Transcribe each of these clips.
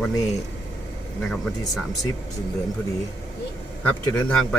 วันนี้นะครับวันที่ 30 สิ้นเดือนพอดี ครับจะเดินทางไป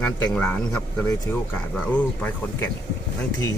งานแต่งหลานครับ ก็เลยถือโอกาสว่าโอ้ไปขอนแก่นทั้งที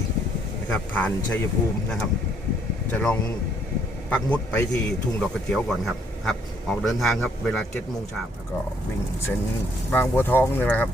นะครับ ผ่านชัยภูมินะครับ จะลองปักหมุดไปที่ทุ่งดอกกระเจียวก่อนครับครับ ออกเดินทางครับเวลาเจ็ดโมงเช้าครับก็วิ่งเส้นบางบัวทองนี่แหละครับ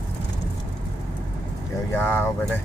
ยาวๆไปเลย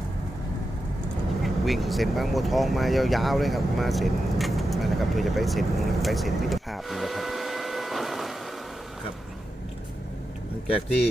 วิ่งเส้นบางบัวทองมายาวๆเลยครับ มาเส้นมานะครับเพื่อจะไปเส้นไปเส้นมิตรภาพนี่แหละครับครับหลัง จากที่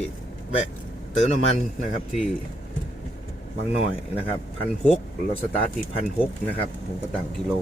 แวะเติมน้ำมันนะครับที่บางหน่อยนะครับพันหกเราสตาร์ทที่พันหกนะครับผมก็ตั้งกิโล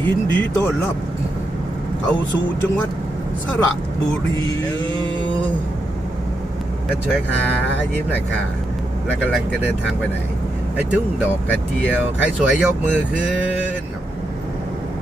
ยินดีต้อนรับ เข้าสู่จังหวัดสระบุรีกันช่วยค่ะยิ้มหน่อยค่ะ แล้วกำลังจะเดินทางไปไหน ไอ้ทุ่งดอกกระเจียว ใครสวยยกมือขึ้น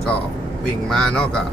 ก็วิ่งมาเนาะก็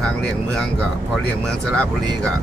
ทางเลี่ยงเมืองก็ พอเลี่ยงเมืองสระบุรีก็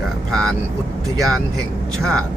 จะผ่านอุทยานแห่งชาติ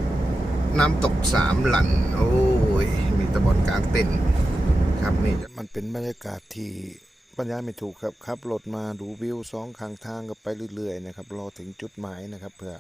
น้ำตกสามหลัน โอ้ย มีตะบอนกลางเต็นท์ครับนี่มันเป็นบรรยากาศที่บรรยายไม่ถูกครับขับรถมาดูวิวสองข้างทางก็ไปเรื่อยๆนะครับรอถึงจุดหมายนะครับ เพื่อ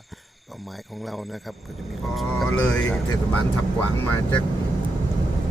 เป้าหมายของเรานะครับเพื่อจะมีความสุขก็เลยเทศบาลทับกวางมาจาก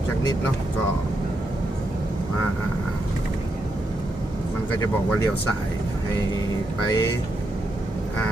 จากนิดเนาะก็มามันก็จะบอกว่าเลี้ยวซ้ายให้ไปอ่า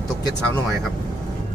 น้ำตกเจ็ดสาวหน่อยครับ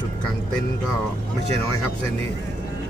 จุดกลางเต็นท์ก็ไม่ใช่น้อยครับ เส้นนี้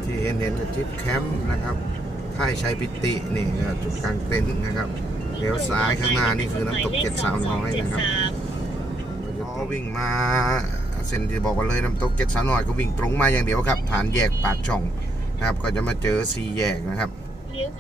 ที่เห็นเห็นกับจิ๊บแคมป์นะครับค่ายชัยปิตินี่ก็จุดกลางเต็นท์นะครับเลี้ยวซ้ายข้างหน้านี่คือน้ำตกเจ็ดสาวน้อยนะครับพอวิ่งมาเส้นที่บอกว่าเลยน้ำตกเจ็ดสาวน้อยก็วิ่งตรงมาอย่างเดียวครับ ผ่านแยกปากช่องนะครับก็จะมาเจอสี่แยกนะครับ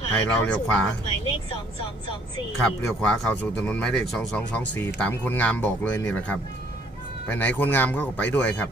ให้เราเลี้ยวขวาหมายเลขสองสองสองสี่ขับเลี้ยวขวาเข้าสู่ถนนหมายเลขสองสองสองสี่ตามคนงามบอกเลยนี่แหละครับ ไปไหนคนงามก็ไปด้วยครับ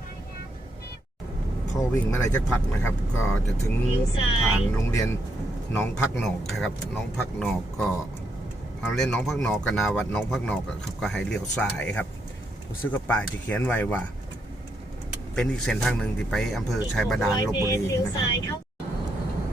พอวิ่งมาได้จักพักนะครับ ก็จะถึงผ่านโรงเรียนน้องพักหนอกครับน้องพักหนอกก็เราเล่นน้องพักหนอกกับนาวัดน้องพักหนอกครับก็ให้เลี้ยวซ้ายครับรู้สึกว่าป้ายจะเขียนไว้ว่า เป็นอีกเส้นทางหนึ่งที่ไปอำเภอชัยบาดาลลบบุรีนะครับเข้า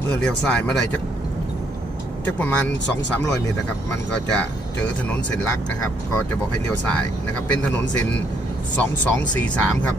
เมื่อเลี้ยวซ้ายมาได้จักจักประมาณ 2 3 0 0 เมตรนะครับ มันก็จะเจอถนนเส้นลักนะครับ ก็จะบอกให้เลี้ยวซ้ายนะครับ เป็นถนนเส้น 2243 ครับ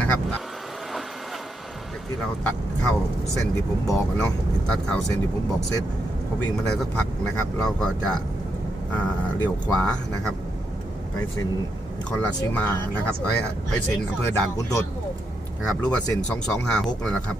นะครับจากที่เราตัดเข้าเส้นที่ผมบอกอะเนาะที่ตัดเข้าเส้นที่ผมบอกเสร็จพอวิ่งมาได้สักพักนะครับ เราก็จะอ่าเลี้ยวขวานะครับ ไปเส้นคอนลาซิมานะครับไปไปเส้นอำเภอด่านขุนทดนะครับหรู้ว่าเส้น2256นั่นแหละครับ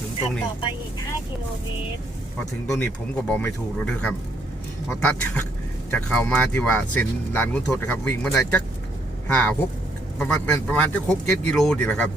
ถึงตรงนี้ต่อไปอีก5กิโลเมตรพอถึงตรงนี้ผมก็บอกไม่ถูกแล้วด้วยครับ พอตัดจากจากเข้ามาที่ว่าเส้นด่านขุนทดนะครับ วิ่งมาได้จัก ห้าหกประมาณเป็นประมาณจักหกเจ็ดกิโลดีแหละครับ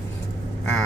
อ่า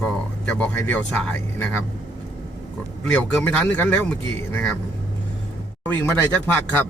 ก็จะบอกให้เลี้ยวซ้ายนะครับก็เลี้ยวเกินไม่ทันนึกันแล้วเมื่อกี้นะครับวิ่งมาได้จักพักครับ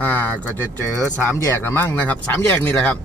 อ่า ก็จะเจอสามแยกละมั่งนะครับสามแยกนี่แหละครับ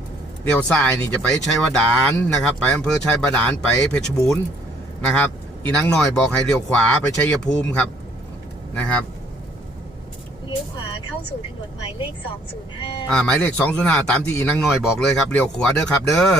เลี้ยวซ้ายนี่จะไปชัยวดานนะครับ ไปอำเภอชัยบาดาลไปเพชรบูรณ์นะครับ อีนังหน่อยบอกให้เลี้ยวขวาไปชัยภูมิครับนะครับ ลี้ยวขวาเข้าสู่ถนนหมายเลข 205 อ่าหมายเลข205ตามที่อีนังน่อยบอกเลยครับเลี้ยวขวาเด้อครับ เด้อ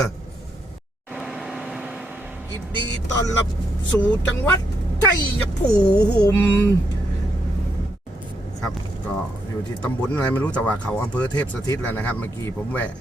ยินดีต้อนรับสู่จังหวัดชัยภูมิครับก็อยู่ที่ตำบลอะไรไม่รู้แต่ว่าเขาอำเภอเทพสถิตแล้วนะครับ เมื่อกี้ผมแวะ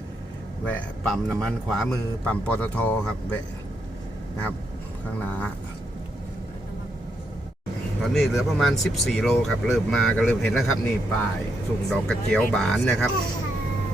แวะปั๊มน้ำมันขวามือปั๊มปตทครับแวะนะครับ ข้างหน้า ตอนนี้เหลือประมาณ 14 โลครับ เริ่มมาก็เริ่มเห็นแล้วครับ นี่ป้ายทุ่งดอกกระเจียวบานนะครับ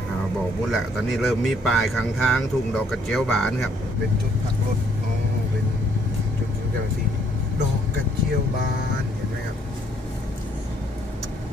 เอาบอกมุดแล้วตอนนี้เริ่มมีป้ายข้างทางทุ่งดอกกระเจียวบานครับ เป็นจุดพักรถอ๋อเป็นจุดของเจ้าหน้าที่ดอกกระเจียวบานเห็นไหมครับ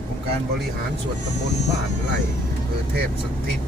องค์การบริหารส่วนตำบลบ้านไร่เภอเทพสถิต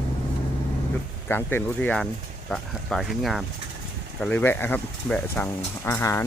จุดกลางเต็นท์อุทยานป่าป่าหินงามก็เลยแวะครับ แวะสั่งอาหาร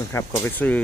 นะครับก็ไปซื้อ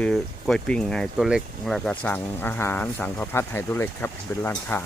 กล้วยปิ้งให้ตัวเล็กแล้วก็สั่งอาหารสั่งข้าวผัดให้ตัวเล็กครับเป็นร้านค้า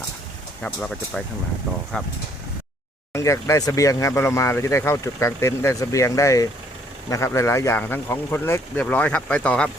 ครับเราก็จะไปข้างหน้าต่อครับหลังจากได้เสบียงครับเรามาเราจะได้เข้าจุดกลางเต็นท์ได้เสบียงได้นะครับหลาย ๆ อย่างทั้งของคนเล็กเรียบร้อยครับ ไปต่อครับ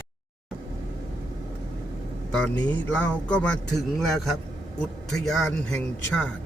ตอนนี้เราก็มาถึงแล้วครับ อุทยานแห่งชาติ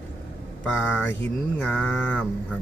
ป่าหินงามครับ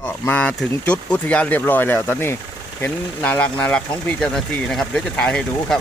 ก็มาถึงจุดอุทยานเรียบร้อยแล้ว ตอนนี้ เห็นนารักนารักของพี่เจ้าหน้าที่นะครับเดี๋ยวจะถ่ายให้ดูครับ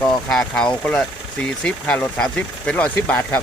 ก็ค่าเขาคนละสี่สิบค่ารถสามสิบเป็นร้อยสิบบาทครับ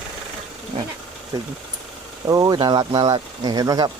นี่น่ะถึงโอ้ยน่ารักน่ารักนี่เห็นไหมครับ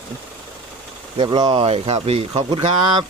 เรียบร้อยครับพี่ขอบคุณครับ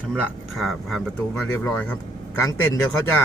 ชำระค่าผ่านประตูมาเรียบร้อยครับกลางเต็นท์เดี๋ยวเขาจะ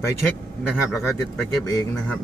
ไปเช็คนะครับ แล้วก็จะไปเก็บเองนะครับ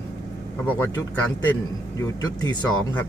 เขาบอกว่าจุดกลางเต็นท์อยู่จุดที่สองครับ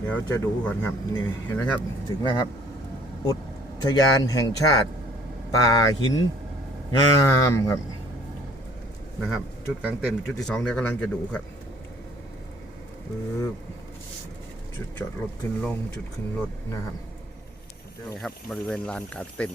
เดี๋ยวจะดูก่อนครับนี่เห็นไหมครับ ถึงแล้วครับ อุทยานแห่งชาติ ป่าหิน งามครับนะครับ จุดกลางเต็นจุดที่สองเดี๋ยวกำลังจะดูครับจุดจอดรถขึ้นลงจุดขึ้นรถนะครับนี่ครับบริเวณลานกลางเต็น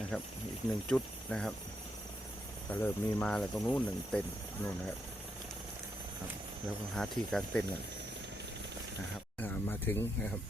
นะครับ อีกหนึ่งจุดนะครับก็เริ่มมีมาแล้วตรงนู้นหนึ่งเต็นนู่นนะครับแล้วก็หาที่กลางเต็นกันนะครับ มาถึงนะครับ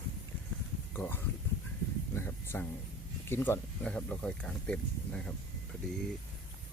ก็นะครับสั่งกินก่อนนะครับแล้วค่อยกางเต็นท์นะครับพอดี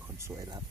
คนสวยรับ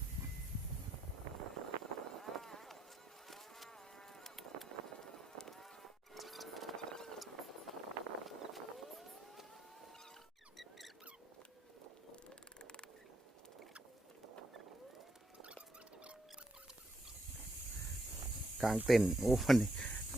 กลางเต็นท์โอ้วันนี้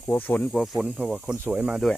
กลัวฝนกลัวฝนเพราะว่าคนสวยมาด้วย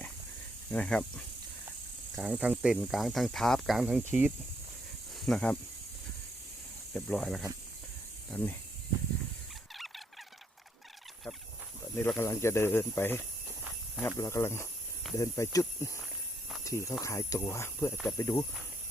นะครับกลางทั้งเต็นกลางทั้งทาร์ปกลางทั้งชีตนะครับเรียบร้อยแล้วครับตอนนี้ครับตอนนี้เรากำลังจะเดินไปนะครับ เรากำลังเดินไปจุดที่เขาขายตั๋วเพื่อจะไปดู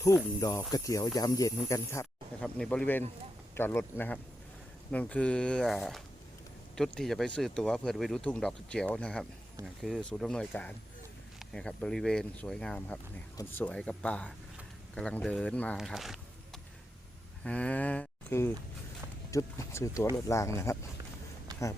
ทุ่งดอกกระเจียวยามเย็นกันครับนะครับ ในบริเวณจอดรถนะครับนั่นคืออ่า จุดที่จะไปซื้อตั๋วเพื่อไปดูทุ่งดอกเจียวนะครับนี่คือศูนย์อำนวยการนี่ครับบริเวณสวยงามครับนี่คนสวยกับป่ากำลังเดินมาครับคือจุดซื้อตั๋วรถรางนะครับ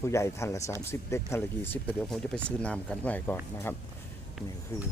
ผู้ใหญ่ทันละ 30 เด็กทันละ20แต่เดี๋ยวผมจะไปซื้อน้ำกันไว้ก่อนนะครับนี่คือ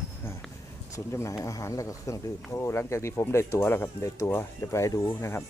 ศูนย์จำหน่ายอาหารแล้วก็เครื่องดื่มโอ้หลังจากที่ผมได้ตั๋วแล้วครับได้ตั๋วจะไปดูนะครับ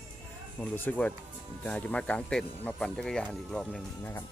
ผมรู้สึกว่าจะมากางเต็นท์มาปั่นจักรยานอีกรอบหนึ่งนะครับ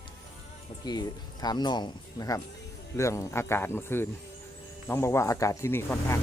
เมื่อกี้ถามน้องนะครับ เรื่องอากาศเมื่อคืน น้องบอกว่าอากาศที่นี่ค่อนข้าง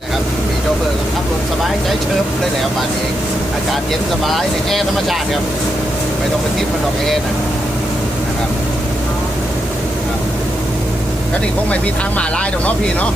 นะครับมีโชเฟอร์ก็ขับรถสบายใจเชิบเลยแล้วบ้านเองอากาศเย็นสบายในแอร์ธรรมชาติครับไม่ต้องไปติดมันดอกแอร์นะนะครับครับก็นี่คงไม่มีทางหมาลายตรงเนาะพี่เนาะ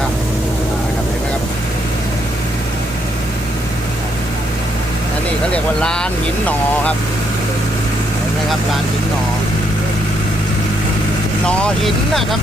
ครับนะครับเห็นไหมครับ อั นนี้เขาเรียกว่าลานหินหนอครับเห็นไหมครับลานหินหนอหนอหินนะครับ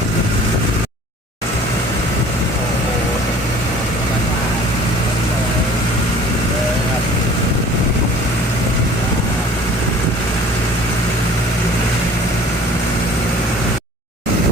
โอ้โหธรรมชาติเลยครับ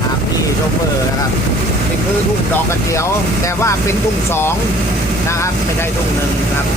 ถามพี่โชเฟอร์นะครับนี่คือทุ่งดอกกระเจียว แต่ว่าเป็นทุ่งสองนะครับ ไม่ได้ทุ่งหนึ่งครับ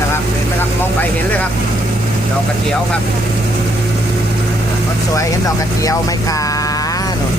นะครับเห็นไหมครับมองไปเห็นเลยครับ ดอกกระเจียวครับคนสวยเห็นดอกกระเจียวไหมคะนู่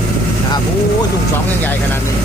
นะครับโอ้ยถุงสองยังใหญ่ขนาดนี้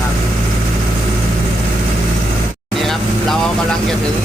ครับนี่ครับ เรากำลังจะถึง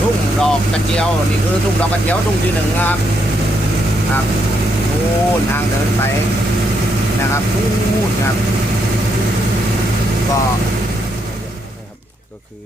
ทุ่งดอกกระเจียวนี่คือทุ่งดอกกระเจียวทุ่งที่หนึ่งนะครับครับนู่นทางเดินไปนะครับนู่นครับ ก็นะครับก็คือ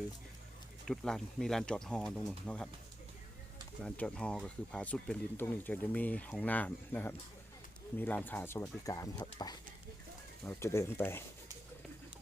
จุดลานมีลานจอดฮอตรงนู้นนะครับลานจอดฮอก็คือผาสุดเป็นดินตรงนี้จะจะมีห้องน้ำนะครับ มีลานขาสวัสดิการครับไป เราจะเดินไป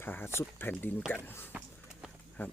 ผาสุดแผ่นดินกันครับ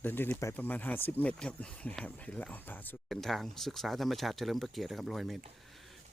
เดินจากนี้ไปประมาณ 50 เมตรครับนะครับเห็นแล้วผาสุดเป็นทางศึกษาธรรมชาติเฉลิมพระเกียรตินะครับร้อยเมตร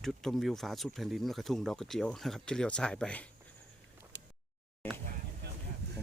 จุดชมวิวผาสุดแผ่นดินแล้วก็ทุ่งดอกกระเจียวนะครับจะเลี้ยวซ้ายไป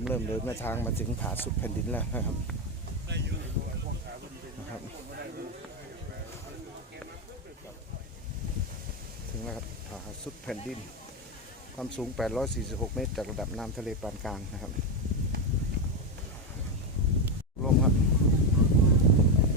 ผมเริ่มเดินมาทางมาถึงผาสุดแผ่นดินแล้วนะครับนะครับ ถึงแล้วครับผาสุดแผ่นดิน ความสูง 846 เมตร จากระดับน้ำทะเลปานกลางนะครับลมครับ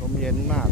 ลมเย็นมาก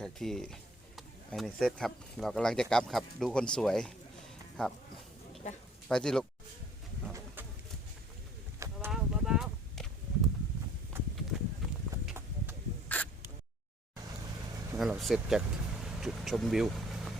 จากที่ไอ้นี่ เสร็จครับ เรากำลังจะกลับครับ ดูคนสวยครับ ไปที่ลูกเบาๆเบางั้นเราเสร็จจากจุดชมวิว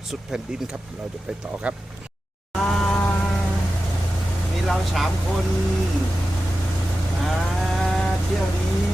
สุดแผ่นดินครับ เราจะไปต่อครับ มีเราสามคนอ่าเที่ยวนี้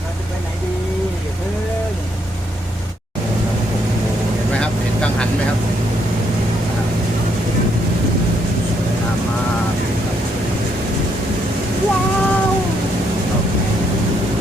เราจะไปไหนดีเพื่อนเห็นไหมครับ เห็น กังหันไหมครับอ่าสวยงามมากว้าวค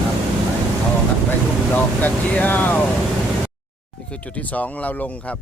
รับไปต่อครับไปทุ่งดอกกระเจียว นี่คือจุดที่สองเราลงครับ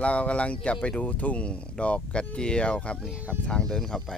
เรากำลังจะไปดูทุ่งดอกกระเจียวครับนี่ครับทางเดินเข้าไป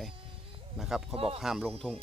นะครับเขาบอกห้ามลงทุ่ง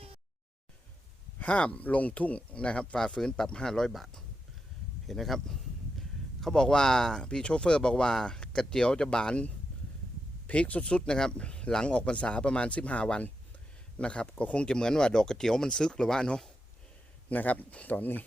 ห้ามลงทุ่งนะครับฝ่าฝืนปรับ 500 บาท เห็นไหมครับ เขาบอกว่าพี่โชเฟอร์บอกว่ากระเจียวจะบานพริกสุดๆนะครับ หลังออกพรรษาประมาณ15วันนะครับ ก็คงจะเหมือนว่าดอกกระเจียวมันซึกหรือว่าเนาะนะครับ ตอนนี้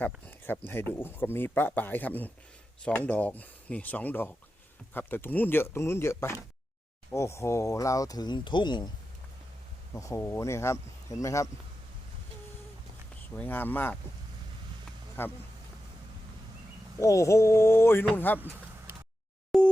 ครับครับให้ดูก็มีประปรายครับสองดอกนี่สองดอกครับแต่ตรงนู้นเยอะตรงนู้นเยอะไปโอ้โห เราถึงทุ่ง โอ้โห นี่ครับ เห็นไหมครับ สวยงามมากครับ โอ้โหนู่นครับอู้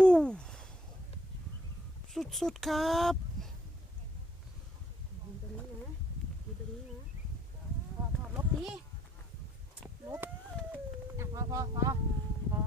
สุดๆครับๆอยู่ตรงนี้นะอยู่ตรงนี้นะพอพอลบดิลบอะพอพอพอพอ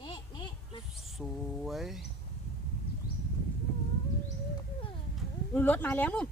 นี่นี่มาสวยนู่นรถมาแล้วนู่น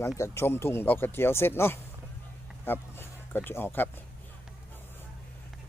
หลังจากชมทุ่งดอกกระเจียวเสร็จเนาะครับก็จะออกครับ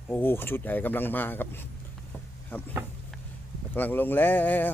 โอ้โหชุดใหญ่กำลังมาครับครับกำลังลงแล้ว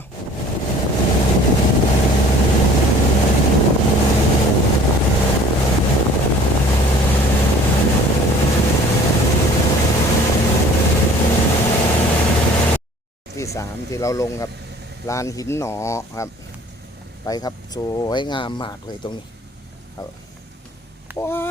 ที่สามที่เราลงครับลานหินหนอครับ ไปครับสวยงามมากเลยตรงนี้ ครับ ว้า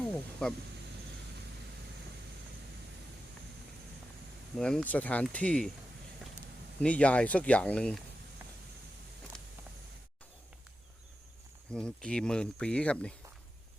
วครับเหมือนสถานที่นิยายสักอย่างหนึ่งกี่หมื่นปีครับนี่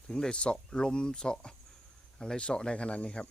ถึงได้เสาะลมเสาะอะไรเสาะได้ขนาดนี้ครับ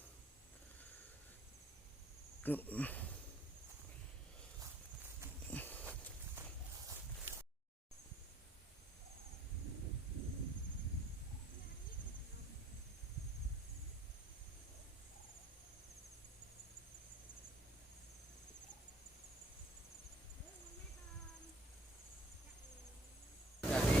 จากที่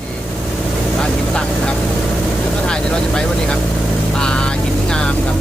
ลานหินตั้งครับจุดสุดท้ายที่เราจะไปวันนี้ครับป่าหินงามครับ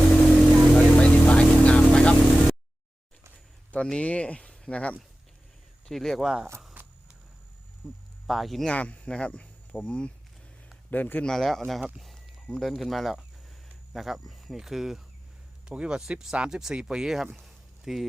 เราจะไปที่ป่าหินงามไปครับ ตอนนี้นะครับ ที่เรียกว่าป่าหินงามนะครับ ผมเดินขึ้นมาแล้วนะครับ ผมเดินขึ้นมาแล้วนะครับ นี่คือผมคิดว่าสิบสามสิบสี่ปีครับ ที่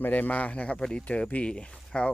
ไม่ได้มานะครับพอดีเจอพี่เขา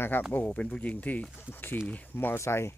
นะครับโอ้โหเป็นผู้หญิงที่ขี่มอเตอร์ไซค์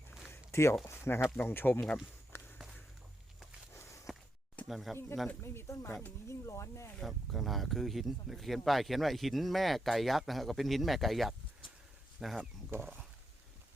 เที่ยวนะครับต้องชมครับ นั่นครับยิ่งถ้านั่น เกิดไม่มีต้นไม้ครับ อย่างนี้ยิ่งร้อนแน่เลครัยบข้างหน้าคือหินเขียนป้ายเขียนว่าหินแม่ไก่ยักษ์นะครับก็เป็นหินแม่ไก่ยักษ์นะครับ ก็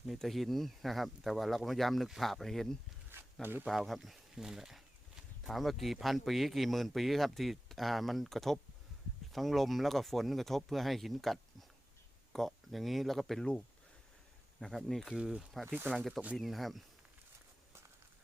มีแต่หินนะครับ แต่ว่าเราก็พยายามนึกภาพให้เห็นนั่นหรือเปล่าครับนั่นแหละถามว่ากี่พันปีกี่หมื่นปีครับที่อ่ามันกระทบทั้งลมแล้วก็ฝนกระทบเพื่อให้หินกัดเกาะอย่างนี้แล้วก็เป็นรูปนะครับ นี่คือพระอาทิตย์กำลังจะตกดินนะครับ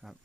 ครับ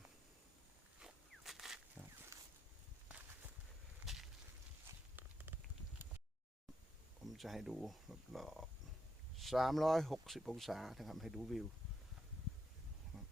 ผม จะให้ดูรอบสามร้อยหกสิบองศานะครับให้ดูวิวครับ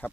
ครับ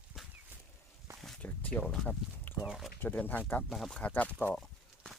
จากเที่ยวแล้วครับ ก็จะเดินทางกลับนะครับ ขากลับก็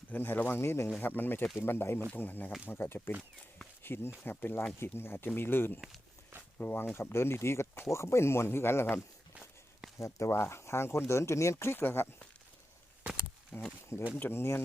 เดินให้ระวังนิดหนึ่งนะครับ มันไม่ใช่เป็นบันไดเหมือนตรงนั้นนะครับ มันก็จะเป็น หินครับเป็นลานหินอาจจะมีลื่น ระวังครับเดินดีๆก็หัวเขาเป็นมวนคือกันแหละครับ ครับ แต่ว่าทางคนเดินจะเนียนคลิกเลยครับนะครับเดินจนเนียน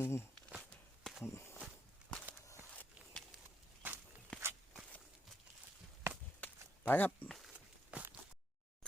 ไปครับ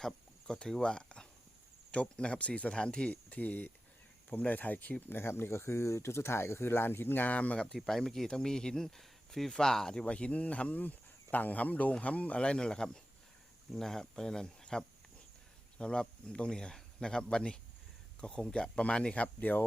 ครับก็ถือว่าจบนะครับสี่สถานที่ที่ผมได้ถ่ายคลิปนะครับ นี่ก็คือจุดสุดท้ายก็คือลานหินงามนะครับที่ไปเมื่อกี้ต้องมีหิน ฟีฟ้าที่ว่าหินหำต่างหำโดงหำอะไรนั่นแหละครับนะครับเพราะฉะนั้นครับสำหรับตรงนี้นะครับวันนี้ก็คงจะประมาณนี้ครับ เดี๋ยว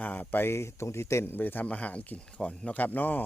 อ่าไปตรงที่เต้นท์ไปทำอาหารกินก่อนเนาะครับเนาะ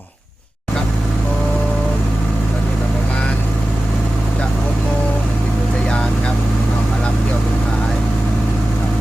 ครับก็ตอนนี้ก็ประมาณจากหกโมงที่อุทยานครับเอามารับเที่ยวสุดท้ายครับ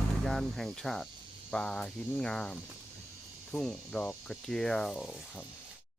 อุทยานแห่งชาติป่าหินงาม ทุ่งดอกกระเจียวครับ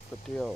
กระเจียว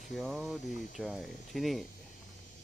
เขียวดีใจที่นี่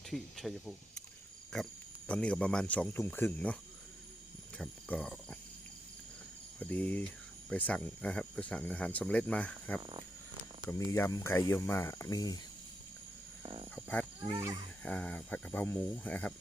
ที่ชัยภูมิครับ ตอนนี้ก็ประมาณสองทุ่มครึ่งเนาะครับก็พอดีไปสั่งนะครับไปสั่งอาหารสำเร็จมาครับ ก็มียำไข่เยี่ยวมามีข้าวพัดมีอ่าผัดกะเพราหมูนะครับ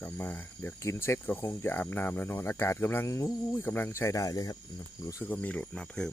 ก็มา เดี๋ยวกินเสร็จก็คงจะอาบน้ำแล้วนอน อากาศกำลังอุ้ยกำลังใช้ได้เลยครับรู้สึกว่ามีรถมาเพิ่ม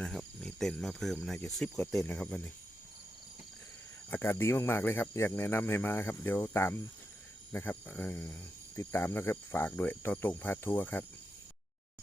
นะครับ มีเต็นท์มาเพิ่มน่าจะสิบกว่าเต็นท์นะครับวันนี้ อากาศดีมากๆเลยครับ อยากแนะนำให้มาครับ เดี๋ยวตามนะครับอติดตามนะครับฝากด้วยต่อตรงพาทัวร์ครับ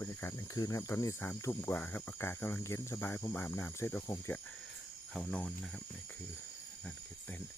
บรรยากาศกลางคืนครับ ตอนนี้สามทุ่มกว่าครับ อากาศกำลังเย็นสบายผมอาบน้ำเสร็จก็คงจะเข้านอนนะครับนี่คือนั่นคือเต็นท์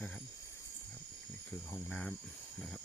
นะครับ คือห้องน้ำนะครับ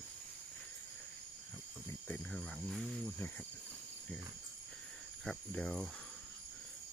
ครับมีเต็นท์ข้างหลังนู้นนะครับนี่ครับเดี๋ยว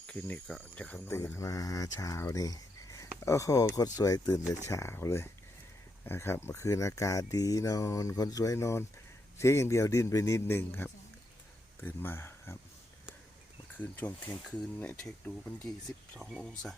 คลินิกก็จะเข้าตื่นมาเช้านี่โอ้โหคนสวยตื่นแต่เช้าเลยนะครับเมื่อคืนอากาศดีนอน คนสวยนอน เสียอย่างเดียวดิ้นไปนิดนึงครับ ตื่นมาครับเมื่อคืนช่วงเที่ยงคืนเนี่ยเช็คดูมันยี่สิบสององศา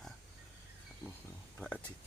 พระอาทิตย์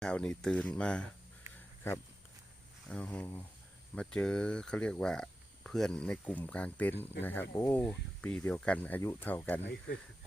เช้านี้ตื่นมาครับโอ้โหมาเจอเขาเรียกว่าเพื่อนในกลุ่มกลางเต็นท์นะครับ โอ้ปีเดียวกันอายุเท่ากัน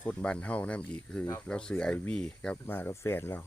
คนบ้านเฮานั่นอีกคือ เราซื้อไอวี่ครับมากับแฟนเรา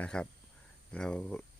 นะครับ เรา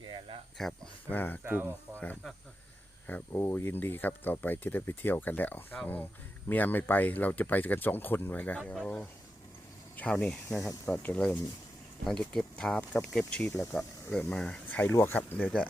แก่แล้วครับมากลุ่มครับ ครับ โอ้ยินดีครับต่อไปจะได้ไปเที่ยวกันแล้วครับอืผมมเมียไม่ไปเราจะไปกันสองคนไว้นะเดี๋ยวเช้านี้นะครับก็จะเริ่ม ทางจะเก็บทาร์ปกับเก็บชีสแล้วก็เลยมาไข่ลวกครับ เดี๋ยวจะ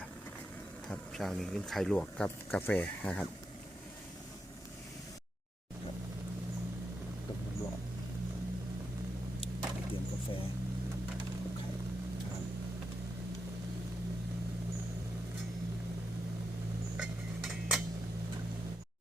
ครับเช้านี้กินไข่ลวกกับกาแฟนะครับต้มน้ำร้อนเตรียมกาแฟกับไข่ครับ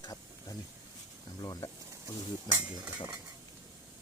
ครับตอนนี้น้ำร้อนแล้วปื๊บน้ำเดือดแล้วครับ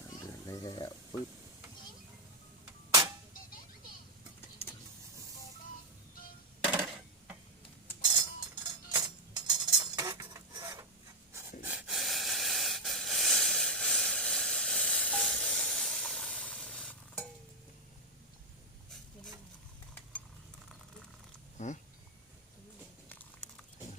น้ำเดือดแล้วปึ๊บ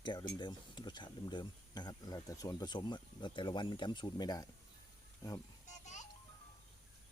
แก้วเดิมๆรสชาติเดิมๆนะครับแล้วแต่ส่วนผสมอะแล้วแต่ละวันมันจำสูตรไม่ได้นะครับ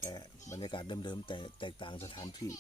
แต่บรรยากาศเดิมๆแต่แตกต่างสถานที่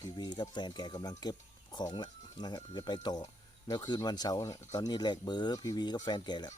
ทีวีกับแฟนแกกำลังเก็บของแหละนะครับจะไปต่อแล้วคืนวันเสาร์ตอนนี้แลกเบอร์พีวีกับแฟนแกแล้ว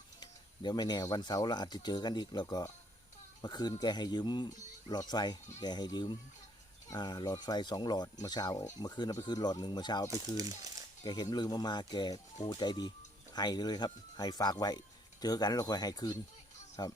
เดี๋ยวไม่แน่วันเสาร์เราอาจจะเจอกันอีกแล้วก็เมื่อคืนแกให้ยืมหลอดไฟ แกให้ยืม หลอดไฟสองหลอดเมื่อเช้าเมื่อคืนเอาไปคืนหลอดหนึ่งเมื่อเช้าไปคืนแกเห็นลืมเอามาแกปูใจดีให้เลยครับให้ฝากไว้ เจอกันเราคอยให้คืนครับ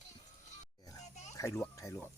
ไข่ลวกไข่ลวก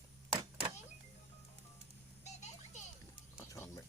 ช่องไป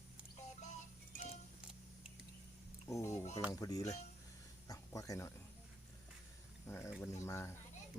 โอ้กำลังพอดีเลยเอาคว้าไข่หน่อยวันนี้มา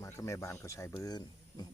มาก็แม่บ้านเขาใช้เบิร์นอืม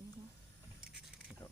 ครับ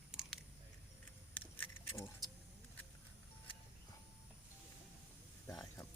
ได้ครับ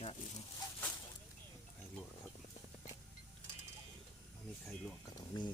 ได้อยู่ครับไข่ลวกครับมีไข่ลวกก็ต้องมี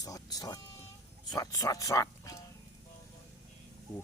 สอดสอด สอดสอดสอดกู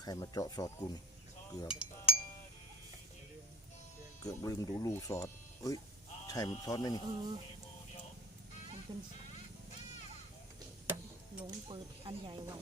ใครมาเจาะสอดกูนี่เกือบ เกือบลืมดูรูสอดเอ้ย ใช่ซอสไหมนี่ เออมันเป็นหลงเปิดอันใหญ่ไว้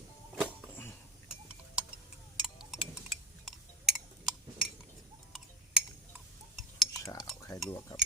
ชาวไข่ลวกครับ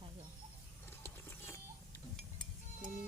มีรสพริกไทยเหรอไม่มี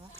วะ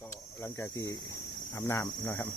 ก็หลังจากที่อาบน้ำนะครับ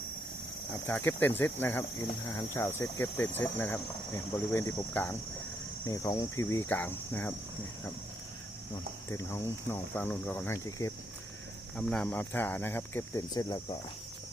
อาบชาเก็บเต็นเสร็จนะครับกินอาหารเช้าเสร็จเก็บเต็นเสร็จนะครับเนี่ยบริเวณที่ผมกลางนี่ของพีวีกลางนะครับนี่ครับ นู่นเต็นท์ของน้องฟังนุ่นก็กำลังจะเก็บอาบน้ำอาบท่านะครับ เก็บเต็นท์เสร็จแล้วก็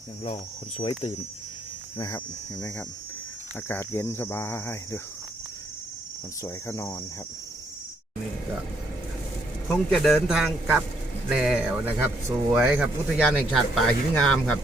ยังรอคนสวยตื่นนะครับ เห็นไหมครับ อากาศเย็นสบายดูคนสวยเขานอนครับ นี่ก็คงจะเดินทางกลับแล้วนะครับ สวยครับอุทยานแห่งชาติป่าหินงามครับ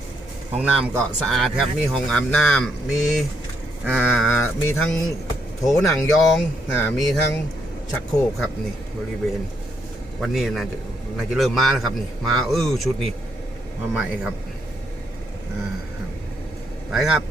ห้องน้ำก็สะอาดครับ มีห้องอาบน้ำมีอ่ามีทั้งโถหนังยองอ่ามีทั้งชักโครกครับนี่บริเวณ วันนี้น่าจะน่าจะเริ่มมาแล้วครับนี่มาเออชุดนี้มาใหม่ครับอ่าครับไปครับ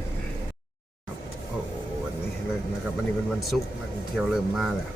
ครับโอ้โหวันนี้เริ่มนะครับวันนี้เป็นวันศุกร์นักท่องเที่ยวเริ่มมาแล้ว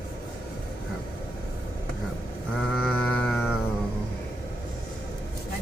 ครับครับอ้าว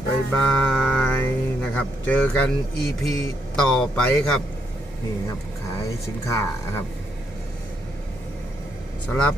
บายบายนะครับ เจอกัน EP ต่อไปครับ นี่ครับขายสินค้าครับสำหรับ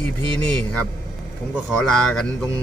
EP นี่ครับ ผมก็ขอลากันตรง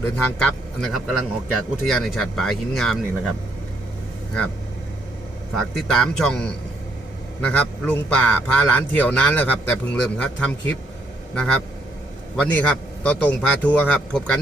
เดินทางกลับนะครับกำลังออกจากอุทยานแห่งชาติป่าหินงามนี่แหละครับครับ ฝากติดตามช่องนะครับ ลุงป่าพาหลานเที่ยวนั้นแล้วครับ แต่เพิ่งเริ่มทำคลิปนะครับ วันนี้ครับต่อตรงพาทัวร์ครับ พบกัน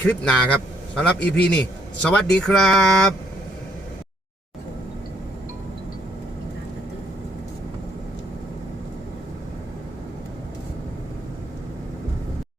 คลิปหน้าครับสำหรับ EP นี้สวัสดีครับ